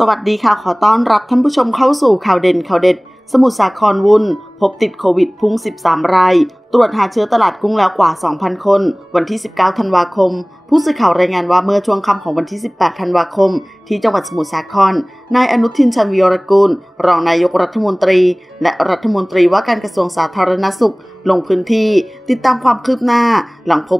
สวัสดีค่ะ ขอต้อนรับท่านผู้ชมเข้าสู่ข่าวเด่นข่าวเด็ด สมุทรสาครวุ่น พบติดโควิดพุ่ง 13 ราย ตรวจหาเชื้อตลาดกุ้งแล้วกว่า 2,000 คน วันที่ 19 ธันวาคม ผู้สื่อข่าวรายงานว่าเมื่อช่วงค่ำของวันที่ 18 ธันวาคม ที่จังหวัดสมุทรสาคร นายอนุทินชาญวีรกูล รองนายกรัฐมนตรี และรัฐมนตรีว่าการกระทรวงสาธารณสุข ลงพื้นที่ ติดตามความคืบหน้า หลังพบ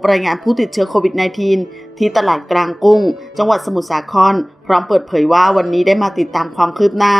รายงานผู้ติดเชื้อโควิด -19 ที่ตลาดกลางกุ้ง จังหวัดสมุทรสาคร พร้อมเปิดเผยว่าวันนี้ได้มาติดตามความคืบหน้า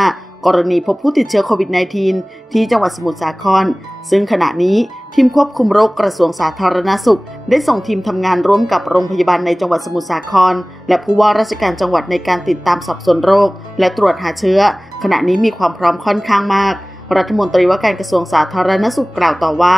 กรณีพบผู้ติดเชื้อโควิด -19 ที่จังหวัดสมุทรสาคร ซึ่งขณะนี้ทีมควบคุมโรคกระทรวงสาธารณสุข ได้ส่งทีมทำงานร่วมกับโรงพยาบาลในจังหวัดสมุทรสาคร และผู้ว่าราชการจังหวัดในการติดตามสอบสวนโรค และตรวจหาเชื้อ ขณะนี้มีความพร้อมค่อนข้างมาก รัฐมนตรีว่าการกระทรวงสาธารณสุขกล่าวต่อว่า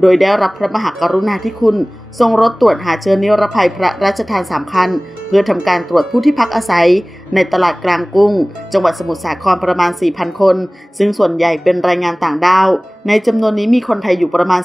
โดยได้รับพระมหากรุณาธิคุณ ทรงรถตรวจหาเชื้อนิรภัยพระราชทานสามคัน เพื่อทำการตรวจผู้ที่พักอาศัย ในตลาดกลางกุ้ง จังหวัดสมุทรสาครประมาณ 4,000 คน ซึ่งส่วนใหญ่เป็นแรงงานต่างด้าว ในจำนวนนี้มีคนไทยอยู่ประมาณ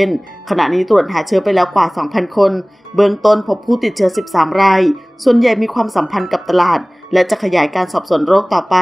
10%ขณะนี้ตรวจหาเชื้อไปแล้วกว่า 2,000 คน เบื้องต้นพบผู้ติดเชื้อ 13 ราย ส่วนใหญ่มีความสัมพันธ์กับตลาด และจะขยายการสอบสวนโรคต่อไป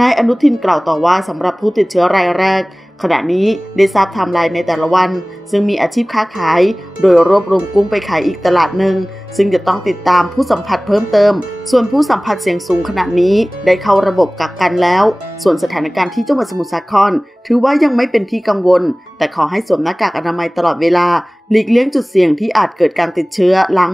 นายอนุทินกล่าวต่อว่าสำหรับผู้ติดเชื้อรายแรก ขณะนี้ได้ทราบไทม์ไลน์ในแต่ละวัน ซึ่งมีอาชีพค้าขาย โดยรวบรวมกุ้งไปขายอีกตลาดหนึ่ง ซึ่งจะต้องติดตามผู้สัมผัสเพิ่มเติม ส่วนผู้สัมผัสเสี่ยงสูงขณะนี้ได้เข้าระบบกักกันแล้ว ส่วนสถานการณ์ที่จังหวัดสมุทรสาคร ถือว่ายังไม่เป็นที่กังวล แต่ขอให้สวมหน้ากากอนามัยตลอดเวลา หลีกเลี่ยงจุดเสี่ยงที่อาจเกิดการติดเชื้อล้าง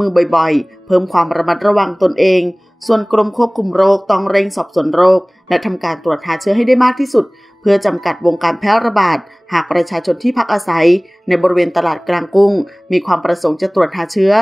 มือบ่อยๆ เพิ่มความระมัดระวังตนเอง ส่วนกรมควบคุมโรคต้องเร่งสอบสวนโรค และทำการตรวจหาเชื้อให้ได้มากที่สุด เพื่อจำกัดวงการแพร่ระบาด หากประชาชนที่พักอาศัย ในบริเวณตลาดกลางกุ้ง มีความประสงค์จะตรวจหาเชื้อ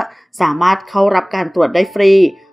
สามารถเข้ารับการตรวจได้ฟรี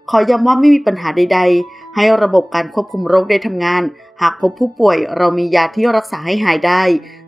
ขอย้ำว่าไม่มีปัญหาใด ๆ ให้ระบบการควบคุมโรคได้ทำงาน หากพบผู้ป่วยเรามียาที่รักษาให้หายได้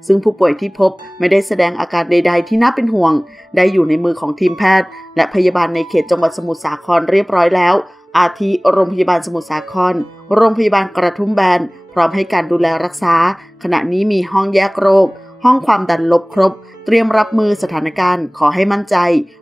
ซึ่งผู้ป่วยที่พบไม่ได้แสดงอาการใด ๆ ที่น่าเป็นห่วง ได้อยู่ในมือของทีมแพทย์ และพยาบาลในเขตจังหวัดสมุทรสาครเรียบร้อยแล้ว อาทิโรงพยาบาลสมุทรสาคร โรงพยาบาลกระทุ่มแบน พร้อมให้การดูแลรักษา ขณะนี้มีห้องแยกโรค ห้องความดันลบครบ เตรียมรับมือสถานการณ์ ขอให้มั่นใจ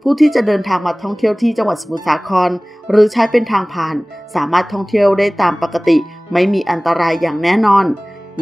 ผู้ที่จะเดินทางมาท่องเที่ยวที่จังหวัดสมุทรสาคร หรือใช้เป็นทางผ่าน สามารถท่องเที่ยวได้ตามปกติ ไม่มีอันตรายอย่างแน่นอน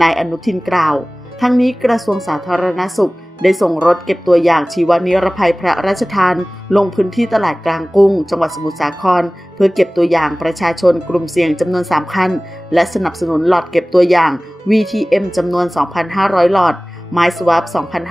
นายอนุทินกล่าว ทั้งนี้กระทรวงสาธารณสุข ได้ส่งรถเก็บตัวอย่างชีวนิรภัยพระราชทาน ลงพื้นที่ตลาดกลางกุ้ง จังหวัดสมุทรสาคร เพื่อเก็บตัวอย่างประชาชนกลุ่มเสี่ยงจำนวน 3 คัน และสนับสนุนหลอดเก็บตัวอย่าง VTM จำนวน 2,500 หลอดไม s w a p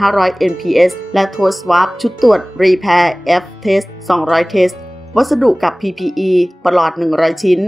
2,500 NPS และ t o Swap ชุดตรวจ Repair F Test 200 Test วัสดุกับ PPE ปลอด 100 ชิ้น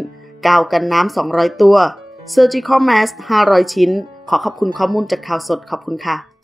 กาวกันน้ำ 200 ตัว Surgical Mask 500 ชิ้น ขอขอบคุณข้อมูลจากข่าวสดขอบคุณค่ะ